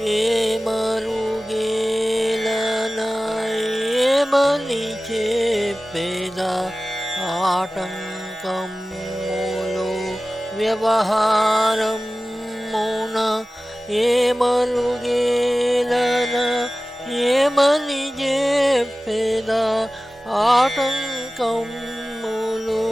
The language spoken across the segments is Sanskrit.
ये मलिजे पेदा आट्कं मोलो व्यवहारं मोना ए मरुगेलना ये मलिजे पेदा आटङ्कं मो लो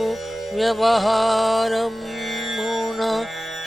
व्यवहारं मोना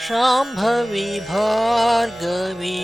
शाम्भवी भार्गवि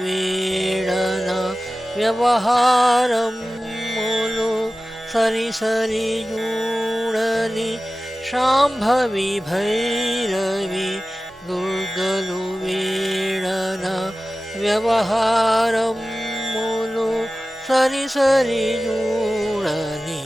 వేడన వ్యవహారములు సరి సరి చూడని శాంభవి భైరవి దుర్గలు వేడన వ్యవహారములు సరి సరి చూడని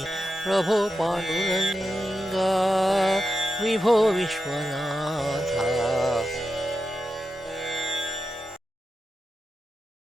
ప్రభో పాండురంగా విభో విశ్వనాథ